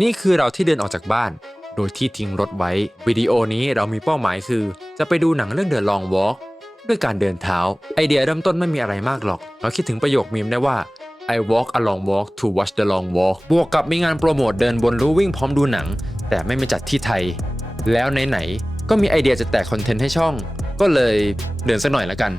นี่คือเราที่เดินออกจากบ้าน โดยที่ทิ้งรถไว้ วิดีโอนี้เรามีเป้าหมายคือ จะไปดูหนังเรื่อง The Long Walk ด้วยการเดินเท้า ไอเดียเริ่มต้นไม่มีอะไรมากหรอก เราคิดถึงประโยคมีมได้ว่า I walk a long walk to watch the long walk บวกกับมีงานโปรโมทเดินบนรู้วิ่งพร้อมดูหนัง แต่ไม่มาจัดที่ไทย แล้วไหนๆก็มีไอเดียจะแตกคอนเทนต์ให้ช่อง ก็เลยเดินสักหน่อยละกัน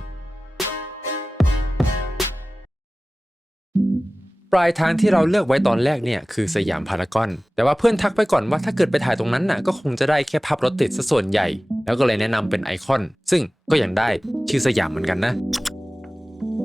ปลายทางที่เราเลือกไว้ตอนแรกเนี่ยคือสยามพารากอน แต่ว่าเพื่อนทักไปก่อนว่าถ้าเกิดไปถ่ายตรงนั้นน่ะก็คงจะได้แค่ภาพรถติดซะส่วนใหญ่ แล้วก็เลยแนะนำเป็นไอคอน ซึ่งก็ยังได้ชื่อสยามเหมือนกันนะ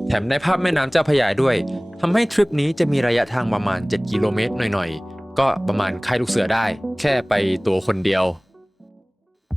แถมในภาพแม่น้ำเจ้าพระยาด้วยทำให้ทริปนี้จะมีระยะทางประมาณ 7 กิโลเมตรหน่อยๆ ก็ประมาณค่ายลูกเสือได้ แค่ไปตัวคนเดียว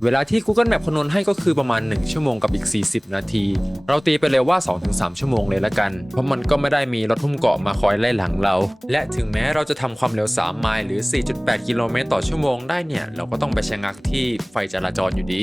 เวลาที่ Google Map คำนวณให้ก็คือประมาณ 1 ชั่วโมงกับอีก 40 นาที เราตีไปเลยว่า 2-3 ชั่วโมงเลยละกัน เพราะมันก็ไม่ได้มีรถทุ่มเกาะมาคอยไล่หลังเรา และถึงแม้เราจะทำความเร็ว 3 ไมล์หรือ 4.8 กิโลเมตรต่อชั่วโมงได้เนี่ย เราก็ต้องไปชะงักที่ไฟจราจรอยู่ดี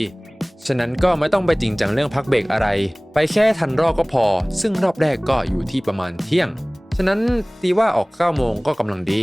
ฉะนั้นก็ไม่ต้องไปจริงจังเรื่องพักเบรกอะไร ไปแค่ทันรอบก็พอ ซึ่งรอบแรกก็อยู่ที่ประมาณเที่ยง ฉะนั้นตีว่าออก 9 โมงก็กำลังดี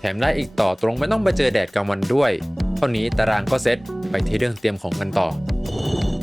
แถมได้อีกต่อตรงไม่ต้องไปเจอแดดกลางวันด้วย เท่านี้ตารางก็เซต ไปที่เรื่องเตรียมของกันต่อ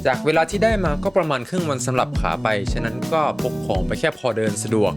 จากเวลาที่ได้มาก็ประมาณครึ่งวันสำหรับขาไป ฉะนั้นก็พกของไปแค่พอเดินสะดวก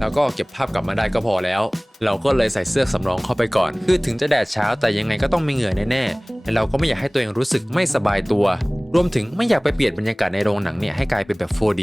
แล้วก็เก็บภาพกลับมาได้ก็พอแล้ว เราก็เลยใส่เสื้อสำรองเข้าไปก่อน คือถึงจะแดดเช้าแต่ยังไงก็ต้องมีเหงื่อแน่ๆและเราก็ไม่อยากให้ตัวเองรู้สึกไม่สบายตัว รวมถึงไม่อยากไปเปลี่ยนบรรยากาศในโรงหนังเนี่ยให้กลายเป็นแบบ 4D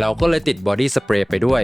เราก็เลยติดบอดี้สเปรย์ไปด้วย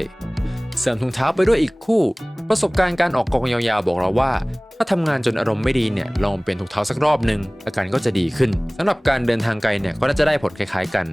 เสริมถุงเท้าไปด้วยอีกคู่ ประสบการณ์การออกกองยาวๆ บอกเราว่า ถ้าทำงานจนอารมณ์ไม่ดีเนี่ยลองเปลี่ยนถุงเท้าสักรอบหนึ่งอาการก็จะดีขึ้นสำหรับการเดินทางไกลเนี่ยก็น่าจะได้ผลคล้ายๆกัน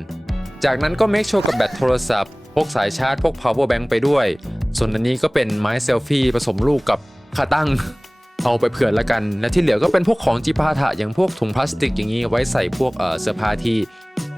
จากนั้นก็เมคโชว์กับแบตโทรศัพท์พกสายชาร์จพก power bank ไปด้วย ส่วนอันนี้ก็เป็นไม้เซลฟี่ผสมลูกกับขาตั้งเอาไปเผื่อละกัน และที่เหลือก็เป็นพวกของจิปาถะอย่างพวกถุงพลาสติกอย่างนี้ไว้ใส่พวกเอ่อเสื้อผ้าที่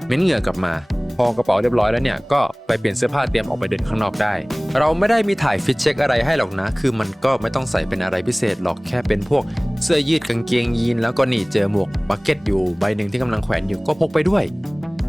เหม็นเหงื่อกลับมา พอกระเป๋าเรียบร้อยแล้วเนี่ยก็ไปเปลี่ยนเสื้อผ้าเตรียมออกไปเดินข้างนอกได้ เราไม่ได้มีถ่ายฟิตเช็คอะไรให้หรอกนะ คือมันก็ไม่ต้องใส่เป็นอะไรพิเศษหรอกแค่เป็นพวกเสื้อยืดกางเกงยีนแล้วก็นี่เจอหมวกบักเก็ตอยู่ใบหนึ่งที่กำลังแขวนอยู่ก็พกไปด้วย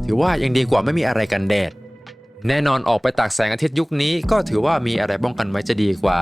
ถือว่ายังดีกว่าไม่มีอะไรกันแดด แน่นอนออกไปตากแสงอาทิตย์ยุคนี้ ก็ถือว่ามีอะไรป้องกันไว้จะดีกว่า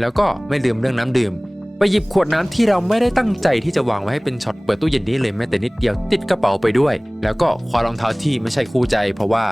แล้วก็ไม่ลืมเรื่องน้ำดื่ม ไปหยิบขวดน้ำที่เราไม่ได้ตั้งใจที่จะวางไว้ให้เป็นช็อตเปิดตู้เย็นนี้เลยแม้แต่นิดเดียวติดกระเป๋าไปด้วย แล้วก็คว้ารองเท้าที่ไม่ใช่คู่ใจ เพราะว่า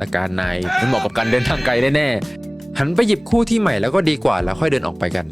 อาการในมันเหมาะกับการเดินทางไกลแน่ๆหันไปหยิบคู่ที่ใหม่แล้วก็ดีกว่าแล้วค่อยเดินออกไปกัน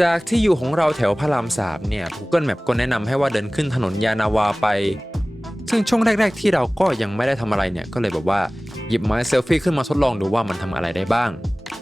จากที่อยู่ของเราแถวพระรามสามเนี่ย Google Map ก็แนะนำให้ว่าเดินขึ้นถนนยานาวาไป ซึ่งช่วงแรก ๆ ที่เราก็ยังไม่ได้ทำอะไรเนี่ยก็เลยแบบว่าหยิบไม้เซลฟี่ขึ้นมาทดลองดูว่ามันทำอะไรได้บ้าง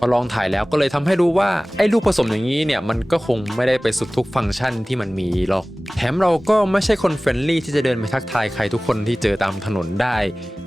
พอลองถ่ายแล้วก็เลยทำให้รู้ว่าไอ้ลูกผสมอย่างนี้เนี่ยมันก็คงไม่ได้ไปสุดทุกฟังก์ชันที่มันมีหรอก แถมเราก็ไม่ใช่คนเฟรนลี่ที่จะเดินไปทักทายใครทุกคนที่เจอตามถนนได้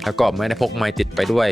แล้วก็ไม่ได้พกไม้ติดไปด้วย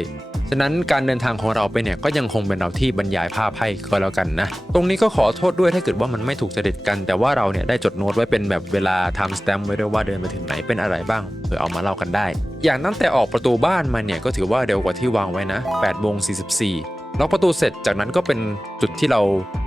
ฉะนั้นการเดินทางของเราไปเนี่ยก็ยังคงเป็นเราที่บรรยายภาพให้ก็แล้วกันนะ ตรงนี้ก็ขอโทษด้วยถ้าเกิดว่ามันไม่ถูกจริตกัน แต่ว่าเราเนี่ยได้จดโน้ตไว้เป็นแบบเวลา time stamp ไว้ด้วยว่าเดินไปถึงไหนเป็นอะไรบ้างเพื่อเอามาเล่ากันได้ อย่างตั้งแต่ออกประตูบ้านมาเนี่ยก็ถือว่าเร็วกว่าที่วางไว้นะ8โมง44 ล็อกประตูเสร็จจากนั้นก็เป็นจุดที่เรา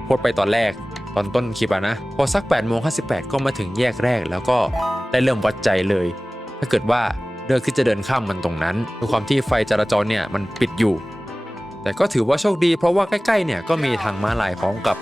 โพสต์ไปตอนแรกตอนต้นคลิปอะนะ พอสัก8โมง58ก็มาถึงแยกแรก แล้วก็ได้เริ่มวัดใจเลย ถ้าเกิดว่าเลือกที่จะเดินข้ามมันตรงนั้นด้วยความที่ไฟจราจรเนี่ยมันปิดอยู่ แต่ก็ถือว่าโชคดี เพราะว่าใกล้ๆเนี่ยก็มีทางม้าลายพร้อมกับ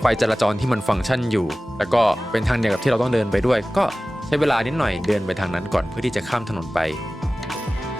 ไฟจราจรที่มันฟังก์ชันอยู่ แล้วก็เป็นทางเดียวกับที่เราต้องเดินไปด้วย ก็ใช้เวลานิดหน่อยเดินไปทางนั้นก่อนเพื่อที่จะข้ามถนนไป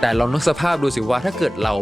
แต่ลองนึกสภาพดูสิว่าถ้าเกิดเรา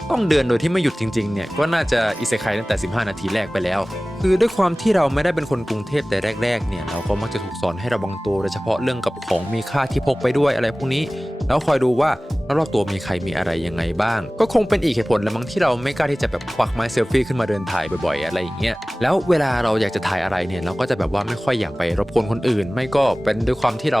ต้องเดินโดยที่ไม่หยุดจริงๆเนี่ยก็น่าจะอิเซคายตั้งแต่ 15 นาทีแรกไปแล้ว คือด้วยความที่เราไม่ได้เป็นคนกรุงเทพแต่แรกๆเนี่ยเราก็มักจะถูกสอนให้ระวังตัวโดยเฉพาะเรื่องกับของมีค่าที่พกไปด้วยอะไรพวกนี้ แล้วคอยดูว่ารอบตัวมีใครมีอะไรยังไงบ้าง ก็คงเป็นอีกเหตุผลละมั้งที่เราไม่กล้าที่จะแบบควักไม้เซลฟี่ขึ้นมาเดินถ่ายบ่อยๆ อะไรอย่างเงี้ยแล้วเวลาเราอยากจะถ่ายอะไรเนี่ยเราก็จะแบบว่าไม่ค่อยอยากไปรบกวนคนอื่น ไม่ก็เป็นด้วยความที่เรา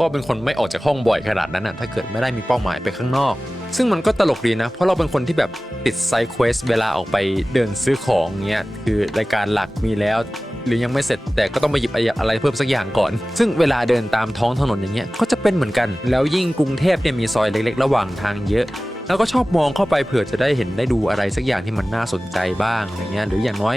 ก็เป็นคนไม่ออกจากห้องบ่อยขนาดนั้นนะถ้าเกิดไม่ได้มีเป้าหมายไปข้างนอก ซึ่งมันก็ตลกดีนะ เพราะเราเป็นคนที่แบบติดไซด์เควสเวลาออกไปเดินซื้อของเงี้ยคือรายการหลักมีแล้ว หรือยังไม่เสร็จแต่ก็ต้องไปหยิบอะไรเพิ่มสักอย่างก่อน ซึ่งเวลาเดินตามท้องถนนอย่างเงี้ยก็จะเป็นเหมือนกัน แล้วยิ่งกรุงเทพเนี่ยมีซอยเล็ก ๆ ระหว่างทางเยอะแล้วก็ชอบมองเข้าไปเผื่อจะได้เห็นได้ดูอะไรสักอย่างที่มันน่าสนใจบ้างอะไรเงี้ยหรืออย่างน้อย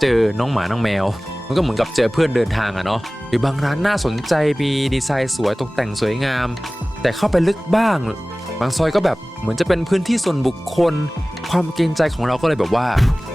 เจอน้องหมาน้องแมว มันก็เหมือนกับเจอเพื่อนเดินทางอะเนาะหรือบางร้านน่าสนใจมีดีไซน์สวยตกแต่งสวยงาม แต่เข้าไปลึกบ้างางซอยก็แบบเหมือนจะเป็นพื้นที่ส่วนบุคคล ความเกรงใจของเราก็เลยแบบว่า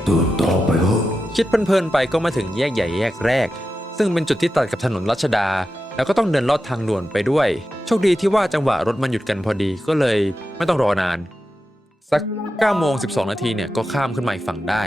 เดินต่อไปเถอะคิดเพลินๆไปก็มาถึงแยกใหญ่แยกแรก ซึ่งเป็นจุดที่ตัดกับถนนรัชดา แล้วก็ต้องเดินลอดทางด่วนไปด้วย โชคดีที่ว่าจังหวะรถมันหยุดกันพอดีก็เลยไม่ต้องรอนาน สัก9โมง12 นาทีเนี่ยก็ข้ามขึ้นมาอีกฝั่งได้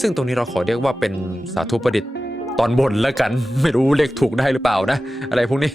ซึ่งตรงนี้เราขอเรียกว่าเป็นสาธุประดิษฐ์ตอนบนแล้วกัน ไม่รู้เรียกถูกได้หรือเปล่านะ อะไรพวกนี้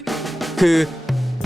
คือ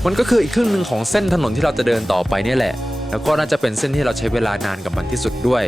มันก็คืออีกครึ่งหนึ่งของเส้นถนนที่เราจะเดินต่อไปเนี่ยแหละ แล้วก็น่าจะเป็นเส้นที่เราใช้เวลานานกับมันที่สุดด้วย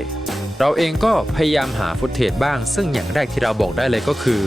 เราเองก็พยายามหาฟุตเทจบ้าง ซึ่งอย่างแรกที่เราบอกได้เลยก็คือ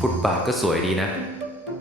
ฟุตบาทก็สวยดีนะ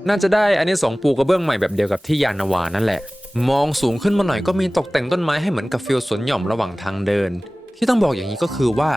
น่าจะได้อันนี้สองปูกระเบื้องใหม่แบบเดียวกับที่ยานนาวานั่นแหละ มองสูงขึ้นมาหน่อยก็มีตกแต่งต้นไม้ให้เหมือนกับฟิลสวนหย่อมระหว่างทางเดิน ที่ต้องบอกอย่างนี้ก็คือว่า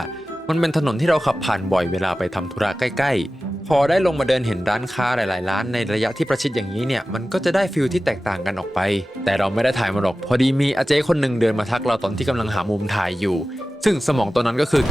มันเป็นถนนที่เราขับผ่านบ่อยเวลาไปทำธุระใกล้ๆ พอได้ลงมาเดินเห็นร้านค้าหลาย ๆ ร้านในระยะที่ประชิดอย่างนี้เนี่ยมันก็จะได้ฟิลที่แตกต่างกันออกไป แต่เราไม่ได้ถ่ายมาหรอกพอดีมีอาเจ้คนหนึ่งเดินมาทักเราตอนที่กำลังหามุมถ่ายอยู่ ซึ่งสมองตัวนั้นก็คือ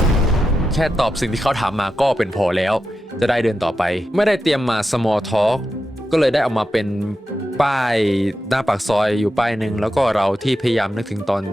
แค่ตอบสิ่งที่เขาถามมาก็เป็นพอแล้ว จะได้เดินต่อไป ไม่ได้เตรียมมา small talk ก็เลยได้เอามาเป็นป้ายหน้าปากซอยอยู่ป้ายหนึ่งแล้วก็เราที่พยายามนึกถึงตอน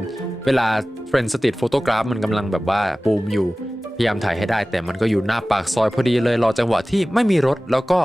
เวลาเฟรนสติดโฟโตกราฟมันกำลังแบบว่าปูมอยู่ พยายามถ่ายให้ได้ แต่มันก็อยู่หน้าปากซอยพอดีเลยรอจังหวะที่ไม่มีรถ แล้วก็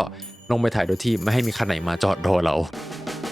ลงไปถ่ายโดยที่ไม่ให้มีคันไหนมาจอดรอเรา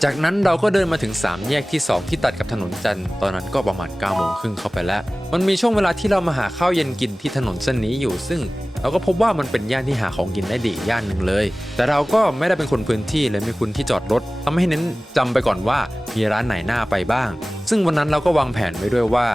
จากนั้นเราก็เดินมาถึง 3 แยกที่ 2 ที่ตัดกับถนนจันทร์ตอนนั้นก็ประมาณ9ก้าโมงครึ่งเข้าไปแล้ว มันมีช่วงเวลาที่เรามาหาข้าวเย็นกินที่ถนนเส้นนี้อยู่ ซึ่งเราก็พบว่ามันเป็นย่านที่หาของกินได้ดีย่านหนึ่งเลย แต่เราก็ไม่ได้เป็นคนพื้นที่เลยไม่คุ้นที่จอดรถทำให้เน้นจำไปก่อนว่ามีร้านไหนน่าไปบ้าง ซึ่งวันนั้นเราก็วางแผนไว้ด้วยว่า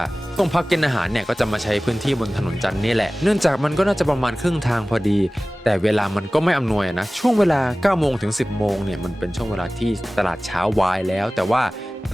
ช่วงพักกินอาหารเนี่ยก็จะมาใช้พื้นที่บนถนนจันทร์นี่แหละ เนื่องจากมันก็น่าจะประมาณครึ่งทางพอดี แต่เวลามันก็ไม่อำนวยนะ ช่วงเวลา 9 โมงถึง 10 โมงเนี่ยมันเป็นช่วงเวลาที่ตลาดเช้าวายแล้ว แต่ว่า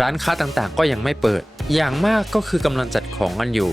ร้านค้าต่างๆ ก็ยังไม่เปิด อย่างมากก็คือกำลังจัดของกันอยู่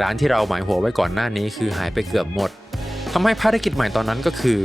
ร้านที่เราหมายหัวไว้ก่อนหน้านี้คือหายไปเกือบหมดทำให้ภารกิจใหม่ตอนนั้นก็คือ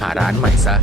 หาร้านใหม่ซะ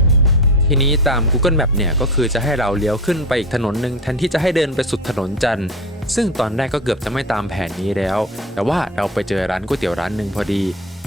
ทีนี้ตาม Google Map เนี่ยก็คือจะให้เราเลี้ยวขึ้นไปอีกถนนหนึ่งแทนที่จะให้เดินไปสุดถนนจันทร์ซึ่งตอนแรกก็เกือบจะไม่ตามแผนนี้แล้ว แต่ว่าเราไปเจอร้านก๋วยเตี๋ยวร้านหนึ่งพอดี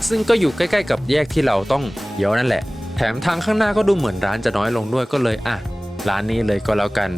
ซึ่งก็อยู่ใกล้ๆกับแยกที่เราต้องเลี้ยวนั่นแหละ แถมทางข้างหน้าก็ดูเหมือนร้านจะน้อยลงด้วยก็เลยอะร้านนี้เลยก็แล้วกัน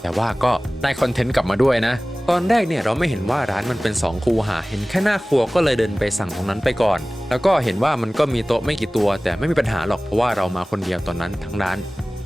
แต่ว่าก็ได้คอนเทนต์กลับมาด้วยนะ ตอนแรกเนี่ยเราไม่เห็นว่าร้านมันเป็น 2 คูหา เห็นแค่หน้าครัวก็เลยเดินไปสั่งตรงนั้นไปก่อน แล้วก็เห็นว่ามันก็มีโต๊ะไม่กี่ตัว แต่ไม่มีปัญหาหรอกเพราะว่าเรามาคนเดียวตอนนั้นทั้งร้าน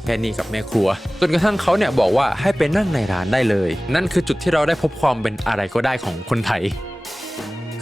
แค่นี้กับแม่ครัว จนกระทั่งเขาเนี่ยบอกว่าให้ไปนั่งในร้านได้เลย นั่นคือจุดที่เราได้พบความเป็นอะไรก็ได้ของคนไทย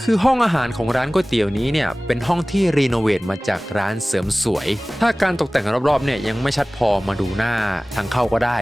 คือห้องอาหารของร้านก๋วยเตี๋ยวนี้เนี่ยเป็นห้องที่รีโนเวทมาจากร้านเสริมสวย ถ้าการตกแต่งรอบๆเนี่ยยังไม่ชัดพอมาดูหน้าทางเข้าก็ได้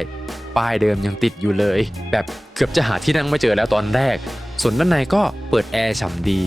ป้ายเดิมยังติดอยู่เลย แบบเกือบจะหาที่นั่งไม่เจอแล้วตอนแรก ส่วนด้านในก็เปิดแอร์ฉ่ำดี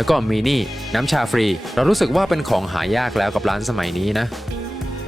แล้วก็มีนี่น้ำชาฟรี เรารู้สึกว่าเป็นของหายากแล้วกับร้านสมัยนี้นะ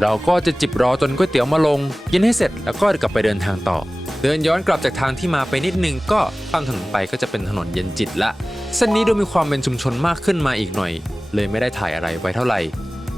เราก็จะจิบรอจนก๋วยเตี๋ยวมาลง กินให้เสร็จแล้วก็กลับไปเดินทางต่อ เดินย้อนกลับจากทางที่มาไปนิดนึงก็ข้ามถนนไปก็จะเป็นถนนเย็นจิตละเส้นนี้ดูมีความเป็นชุมชนมากขึ้นมาอีกหน่อย เลยไม่ได้ถ่ายอะไรไว้เท่าไหร่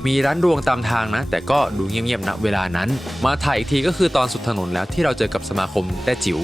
มีร้านรวงตามทางนะ แต่ก็ดูเงียบๆณเวลานั้น มาถ่ายอีกทีก็คือตอนสุดถนนแล้วที่เราเจอกับสมาคมแต้จิ๋ว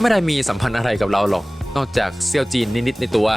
ไม่ได้มีสัมพันธ์อะไรกับเราหรอก นอกจากเซี่ยวจีนนิดๆในตัว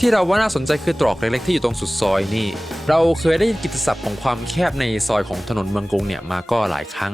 ที่เราว่าน่าสนใจคือตรอกเล็กๆที่อยู่ตรงสุดซอยนี่ เราเคยได้ยินกิตศัพท์ของความแคบในซอยของถนนเมืองกรุงเนี่ยมาก็หลายครั้ง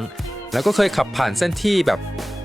แล้วก็เคยขับผ่านเส้นที่แบบ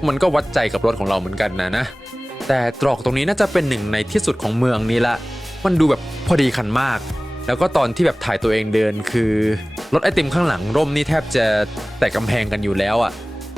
มันก็วัดใจกับรถของเราเหมือนกันนะนะ แต่ตรอกตรงนี้น่าจะเป็นหนึ่งในที่สุดของเมืองนี้ละ มันดูแบบพอดีคันมาก แล้วก็ตอนที่แบบถ่ายตัวเองเดินคือรถไอติมข้างหลังร่มนี่แทบจะแตกกำแพงกันอยู่แล้วอะ่ะ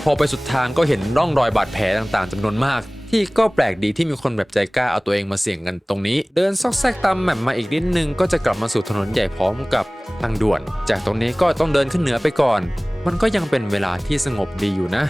พอไปสุดทางก็เห็นร่องรอยบาดแผลต่างๆจำนวนมาก ที่ก็แปลกดีที่มีคนแบบใจกล้าเอาตัวเองมาเสี่ยงกันตรงนี้ เดินซอกแซกตามแมปมาอีกนิดนึงก็จะกลับมาสู่ถนนใหญ่พร้อมกับทางด่วน จากตรงนี้ก็ต้องเดินขึ้นเหนือไปก่อน มันก็ยังเป็นเวลาที่สงบดีอยู่นะ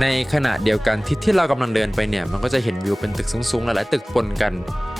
ในขณะเดียวกันที่ที่เรากำลังเดินไปเนี่ยมันก็จะเห็นวิวเป็นตึกสูงๆหลายๆตึกปนกัน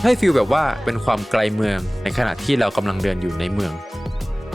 ให้ฟีลแบบว่าเป็นความไกลเมือง ในขณะที่เรากำลังเดินอยู่ในเมือง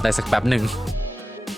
ได้สักแป๊บหนึ่ง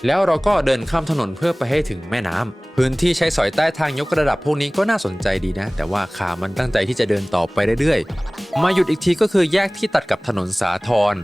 แล้วเราก็เดินข้ามถนนเพื่อไปให้ถึงแม่น้ำพื้นที่ใช้สอยใต้ทางยกระดับพวกนี้ก็น่าสนใจดีนะ แต่ว่าขามันตั้งใจที่จะเดินต่อไปเรื่อยๆ มาหยุดอีกทีก็คือแยกที่ตัดกับถนนสาทร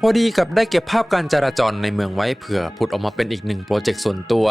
พอดีกับได้เก็บภาพการจราจรในเมืองไว้เผื่อผุดออกมาเป็นอีกหนึ่งโปรเจกต์ส่วนตัว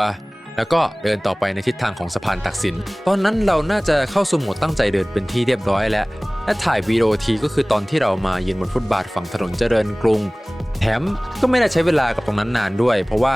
แล้วก็เดินต่อไปในทิศทางของสะพานตักสิน ตอนนั้นเราน่าจะเข้าสู่โหมดตั้งใจเดินเป็นที่เรียบร้อยแล้วและถ่ายวีดีโอทีก็คือตอนที่เรามายืนบนฟุตบาทฝั่งถนนเจริญกรุง แถมก็ไม่ได้ใช้เวลากับตรงนั้นนานด้วย เพราะว่า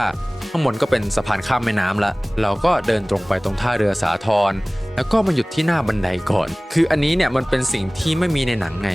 ข้างบนก็เป็นสะพานข้ามแม่น้ำละ เราก็เดินตรงไปตรงท่าเรือสาทรแล้วก็มาหยุดที่หน้าบันไดก่อน คืออันนี้เนี่ยมันเป็นสิ่งที่ไม่มีในหนังไง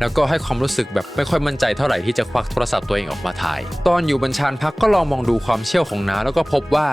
แล้วก็ให้ความรู้สึกแบบไม่ค่อยมั่นใจเท่าไหร่ที่จะควักโทรศัพท์ตัวเองออกมาถ่าย ตอนอยู่บนชานพักก็ลองมองดูความเชี่ยวของน้าแล้วก็พบว่า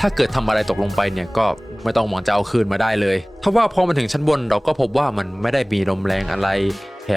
ถ้าเกิดทำอะไรตกลงไปเนี่ยก็ไม่ต้องหวังจะเอาคืนมาได้เลย ทว่าพอมาถึงชั้นบนเราก็พบว่ามันไม่ได้มีลมแรงอะไร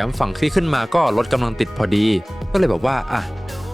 มฝั่งที่ขึ้นมาก็รถกำลังติดพอดี ก็เลยแบบว่าอะ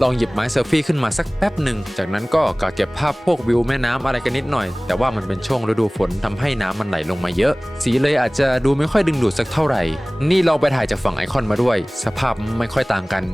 ลองหยิบไม้เซลฟี่ขึ้นมาสักแป๊บหนึ่ง จากนั้นก็กะเก็บภาพพวกวิวแม่น้ำอะไรกันนิดหน่อย แต่ว่ามันเป็นช่วงฤดูฝนทำให้น้ำมันไหลลงมาเยอะ สีเลยอาจจะดูไม่ค่อยดึงดูดสักเท่าไหร่ นี่เราไปถ่ายจากฝั่งไอคอนมาด้วย สภาพไม่ค่อยต่างกัน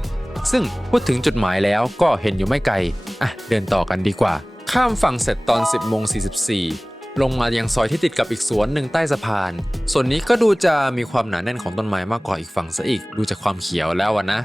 ซึ่งพูดถึงจุดหมายแล้วก็เห็นอยู่ไม่ไกล อะ เดินต่อกันดีกว่า ข้ามฝั่งเสร็จตอน 10โมง44 ลงมายังซอยที่ติดกับอีกสวนหนึ่งใต้สะพาน ส่วนนี้ก็ดูจะมีความหนาแน่นของต้นไม้มากกว่าอีกฝั่งซะอีก ดูจากความเขียวแล้วอะนะ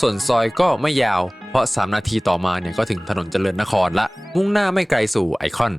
ส่วนซอยก็ไม่ยาว เพราะ 3 นาทีต่อมาเนี่ยก็ถึงถนนเจริญนครละ มุ่งหน้าไม่ไกลสู่ไอคอน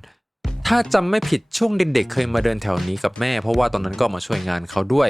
ถ้าจำไม่ผิดช่วงเด็กๆเคยมาเดินแถวนี้กับแม่ เพราะว่าตอนนั้นก็มาช่วยงานเขาด้วย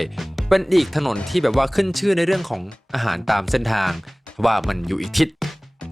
เป็นอีกถนนที่แบบว่าขึ้นชื่อในเรื่องของอาหารตามเส้นทางเพราะว่ามันอยู่อีกทิศ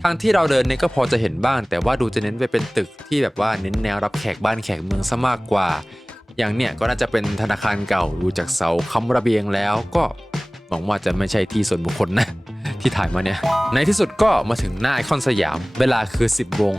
ทางที่เราเดินเนี่ยก็พอจะเห็นบ้าง แต่ว่าดูจะเน้นไปเป็นตึกที่แบบว่าเน้นแนวรับแขกบ้านแขกเมืองซะมากกว่า อย่างเนี่ยก็น่าจะเป็นธนาคารเก่าดูจากเสาค้ำระเบียงแล้วก็หวังว่าจะไม่ใช่ที่ส่วนบุคคลนะที่ถ่ายมาเนี่ย ในที่สุดก็มาถึงหน้าไอคอนสยาม เวลาคือ 10โมง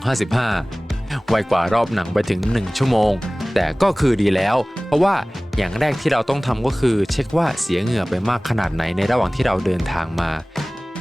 55 ไวกว่ารอบหนังไปถึง 1 ชั่วโมง แต่ก็คือดีแล้ว เพราะว่าอย่างแรกที่เราต้องทำก็คือเช็คว่าเสียเหงื่อไปมากขนาดไหนในระหว่างที่เราเดินทางมา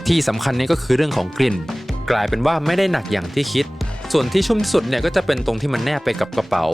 ที่สำคัญนี่ก็คือเรื่องของกลิ่น กลายเป็นว่าไม่ได้หนักอย่างที่คิด ส่วนที่ชุ่มสุดเนี่ยก็จะเป็นตรงที่มันแนบไปกับกระเป๋า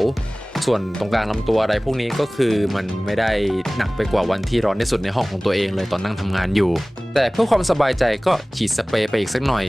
ส่วนตรงกลางลำตัวอะไรพวกนี้ก็คือมันไม่ได้หนักไปกว่าวันที่ร้อนที่สุดในห้องของตัวเองเลยตอนนั่งทำงานอยู่ แต่เพื่อความสบายใจก็ฉีดสเปรย์ไปอีกสักหน่อย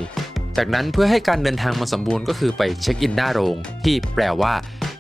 จากนั้นเพื่อให้การเดินทางมันสมบูรณ์ก็คือไปเช็คอินหน้าโรง ที่แปลว่า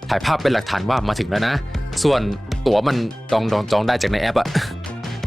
ถ่ายภาพเป็นหลักฐานว่ามาถึงแล้วนะ ส่วนตั๋วมันจองจองจองได้จากในแอปอะ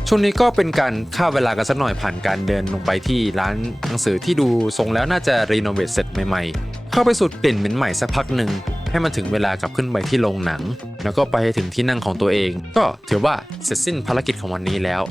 ช่วงนี้ก็เป็นการฆ่าเวลากันสักหน่อยผ่านการเดินลงไปที่ร้านหนังสือที่ดูทรงแล้วน่าจะรีโนเวทเสร็จใหม่ๆ เข้าไปสูดกลิ่นเหม็นใหม่สักพักหนึ่งให้มันถึงเวลากลับขึ้นไปที่โรงหนัง แล้วก็ไปให้ถึงที่นั่งของตัวเอง ก็ถือว่าเสร็จสิ้นภารกิจของวันนี้แล้ว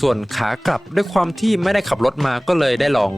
ส่วนขากลับด้วยความที่ไม่ได้ขับรถมาก็เลยได้ลอง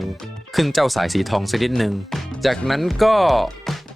ขึ้นเจ้าสายสีทองสักนิดนึง จากนั้นก็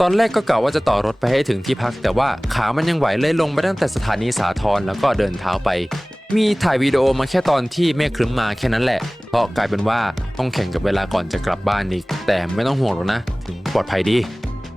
ตอนแรกก็กะว่าจะต่อรถไปให้ถึงที่พัก แต่ว่าขามันยังไหวเลยลงไปตั้งแต่สถานีสาทรแล้วก็เดินเท้าไป มีถ่ายวิดีโอมาแค่ตอนที่เมฆครึ้มมาแค่นั้นแหละ เพราะกลายเป็นว่าต้องแข่งกับเวลาก่อนจะกลับบ้านอีก แต่ไม่ต้องห่วงหรอกนะ ถึงปลอดภัยดี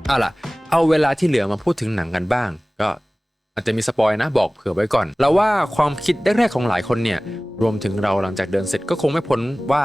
เอาล่ะ เอาเวลาที่เหลือมาพูดถึงหนังกันบ้าง ก็อาจจะมีสปอยนะบอกเผื่อไว้ก่อน แล้วว่าความคิดแรกๆของหลายคนเนี่ย รวมถึงเราหลังจากเดินเสร็จก็คงไม่พ้นว่า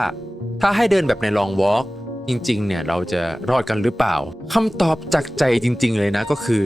ถ้าให้เดินแบบในลองวอล์กจริงๆ เนี่ยเราจะรอดกันหรือเปล่าคำตอบจากใจจริง ๆ เลยนะก็คือ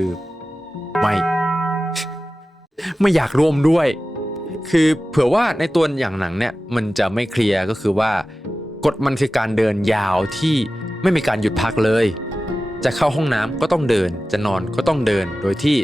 ไม่ ไม่อยากร่วมด้วย คือเผื่อว่าในตัวอย่างหนังเนี่ยมันจะไม่เคลียร์ก็คือว่ากฎมันคือการเดินยาวที่ไม่มีการหยุดพักเลย จะเข้าห้องน้ำก็ต้องเดิน จะนอนก็ต้องเดิน โดยที่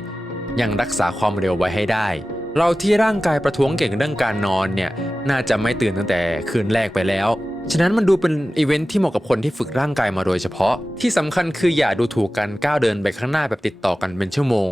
ยังรักษาความเร็วไว้ให้ได้ เราที่ร่างกายประท้วงเก่งเรื่องการนอนเนี่ยน่าจะไม่ตื่นตั้งแต่คืนแรกไปแล้ว ฉะนั้นมันดูเป็นอีเวนท์ที่เหมาะกับคนที่ฝึกร่างกายมาโดยเฉพาะ ที่สำคัญคืออย่าดูถูกกันก้าวเดินไปข้างหน้าแบบติดต่อกันเป็นชั่วโมง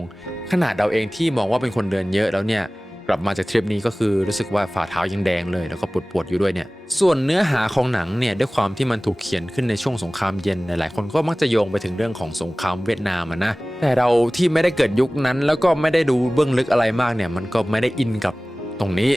ขนาดเราเองที่มองว่าเป็นคนเดินเยอะแล้วเนี่ย ลับมาจากทริปนี้ก็คือรู้สึกว่าฝ่าเท้ายังแดงเลย แล้วก็ปวดปวดๆอยู่ด้วยเนี่ยส่วนเนื้อหาของหนังเนี่ยด้วยความที่มันถูกเขียนขึ้นในช่วงสงครามเย็นหลายๆคนก็มักจะโยงไปถึงเรื่องของสงครามเวียดนามนะแต่เราที่ไม่ได้เกิดยุคนั้น แล้วก็ไม่ได้ดูเบื้องลึกอะไรมากเนี่ยมันก็ไม่ได้อินกับตรงนี้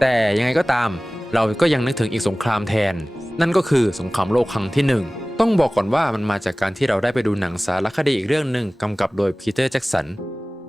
แต่ยังไงก็ตาม เราก็ยังนึกถึงอีกสงครามแทน นั่นก็คือสงครามโลกครั้งที่หนึ่งต้องบอกก่อนว่ามันมาจากการที่เราได้ไปดูหนังสารคดีอีกเรื่องหนึ่งกำกับโดยพีเตอร์แจ็กสัน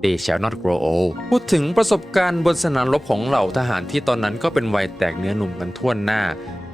They shall not grow old พูดถึงประสบการณ์บนสนามรบของเหล่าทหารที่ตอนนั้นก็เป็นวัยแตกเนื้อหนุ่มกันทั่วหน้า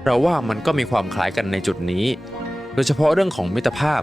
เราว่ามันก็มีความคล้ายกันในจุดนี้ โดยเฉพาะเรื่องของมิตรภาพ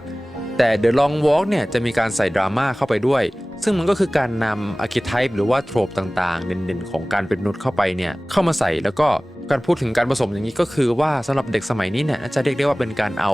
แต่ The Long Walk เนี่ยจะมีการใส่ดราม่าเข้าไปด้วย ซึ่งมันก็คือการนำอาร์คิไทป์หรือว่าโทรปต่างๆ เด่นๆ ของการเป็นมนุษย์เข้าไปเนี่ยเข้ามาใส่แล้วก็การพูดถึงการผสมอย่างนี้ก็คือว่าสำหรับเด็กสมัยนี้เนี่ยน่าจะเรียกได้ว่าเป็นการเอา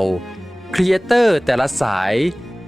ครีเอเตอร์แต่ละสาย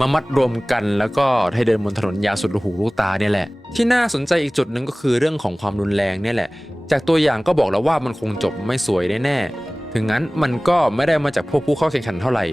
มามัดรวมกันแล้วก็ให้เดินบนถนนยาวสุดหูลูกตาเนี่ยแหละ ที่น่าสนใจอีกจุดหนึ่งก็คือเรื่องของความรุนแรงเนี่ยแหละ จากตัวอย่างก็บอกแล้วว่ามันคงจบไม่สวยแน่ๆถึงงั้นมันก็ไม่ได้มาจากพวกผู้เข้าแข่งขันเท่าไหร่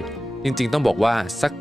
จริงๆ ต้องบอกว่าสัก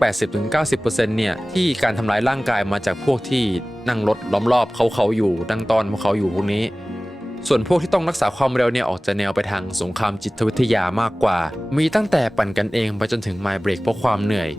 80-90%เนี่ยที่การทำร้ายร่างกายมาจากพวกที่นั่งรถล้อมรอบเขาเขาอยู่นั่งตอนพวกเขาอยู่พวกนี้ ส่วนพวกที่ต้องรักษาความเร็วเนี่ยออกจะแนวไปทางสงครามจิตวิทยามากกว่า มีตั้งแต่ปั่นกันเองไปจนถึง My Break เพราะความเหนื่อย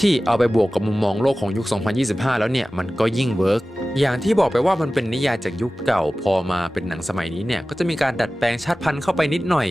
ที่เอาไปบวกกับมุมมองโลกของยุค 2025 แล้วเนี่ยมันก็ยิ่งเวิร์กอย่างที่บอกไปว่ามันเป็นนิยายจากยุคเก่าพอมาเป็นหนังสมัยนี้เนี่ยก็จะมีการดัดแปลงชาติพันธุ์เข้าไปนิดหน่อย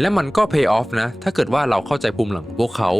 และมันก็ pay off นะ ถ้าเกิดว่าเราเข้าใจภูมิหลังของพวกเขา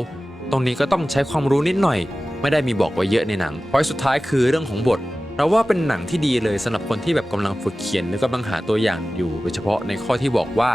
ตรงนี้ก็ต้องใช้ความรู้นิดหน่อย ไม่ได้มีบอกไว้เยอะในหนังพอยสุดท้ายคือเรื่องของบท เราว่าเป็นหนังที่ดีเลยสำหรับคนที่แบบกำลังฝึกเขียน หรือกำลังหาตัวอย่างอยู่ โดยเฉพาะในข้อที่บอกว่า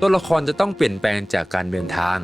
ตัวละครจะต้องเปลี่ยนแปลงจากการเดินทาง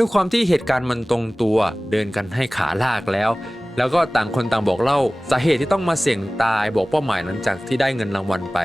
ด้วยความที่เหตุการณ์มันตรงตัวเดินกันให้ขาลากแล้ว แล้วก็ต่างคนต่างบอกเล่าสาเหตุที่ต้องมาเสี่ยงตายบอกเป้าหมายหลังจากที่ได้เงินรางวัลไป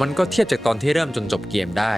มันก็เทียบจากตอนที่เริ่มจนจบเกมได้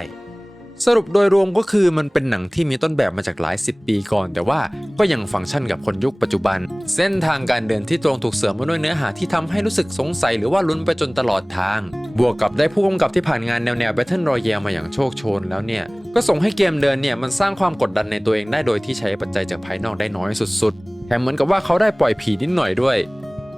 สรุปโดยรวมก็คือมันเป็นหนังที่มีต้นแบบมาจากหลายสิบปีก่อน แต่ว่าก็ยังฟังก์ชันกับคนยุคปัจจุบัน เส้นทางการเดินที่ตรงถูกเสริมมาด้วยเนื้อหาที่ทำให้รู้สึกสงสัยหรือว่าลุ้นไปจนตลอดทาง บวกกับได้ผู้กำกับที่ผ่านงานแนวแนว Battle Royale มาอย่างโชคโชนแล้วเนี่ย ก็ส่งให้เกมเดินเนี่ยมันสร้างความกดดันในตัวเองได้โดยที่ใช้ปัจจัยจากภายนอกได้น้อยสุดๆแถมเหมือนกับว่าเขาได้ปล่อยผีนิดหน่อยด้วย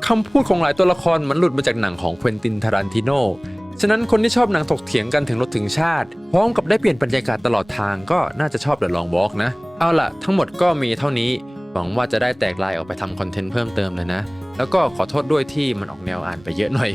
คำพูดของหลายตัวละครมันหลุดมาจากหนังของเควินตินทารันติโนฉะนั้นคนที่ชอบหนังถกเถียงกันถึงรถถึงชาติ พร้อมกับได้เปลี่ยนบรรยากาศตลอดทางก็น่าจะชอบ The Long Walk นะ เอาล่ะ ทั้งหมดก็มีเท่านี้ หวังว่าจะได้แตกลายออกไปทำคอนเทนต์เพิ่มเติมเลยนะ แล้วก็ขอโทษด้วยที่มันออกแนวอ่านไปเยอะหน่อย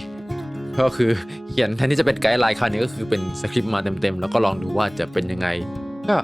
ก็คือเขียนแทนที่จะเป็นไกด์ไลน์คราวนี้ก็คือเป็นสคริปต์มาเต็มๆ แล้วก็ลองดูว่าจะเป็นยังไง ก็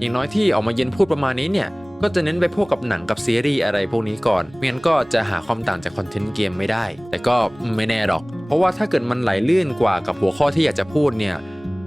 อย่างน้อยที่ออกมาเย็นพูดประมาณนี้เนี่ย ก็จะเน้นไปพวกกับหนังกับซีรีส์อะไรพวกนี้ก่อนไม่งั้นก็จะหาความต่างจากคอนเทนต์เกมไม่ได้ แต่ก็ไม่แน่หรอก เพราะว่าถ้าเกิดมันไหลลื่นกว่ากับหัวข้อที่อยากจะพูดเนี่ย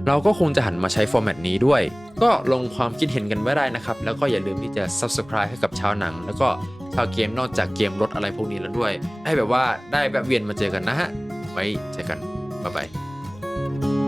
เราก็คงจะหันมาใช้ฟอร์แมตนี้ด้วย ก็ลงความคิดเห็นกันไว้ได้นะครับ แล้วก็อย่าลืมที่จะ subscribe ให้กับชาวหนัง แล้วก็ชาวเกมนอกจากเกมรถอะไรพวกนี้แล้วด้วย ให้แบบว่าได้แบบเวียนมาเจอกันนะฮะ ไว้เจอกันบ๊ายบาย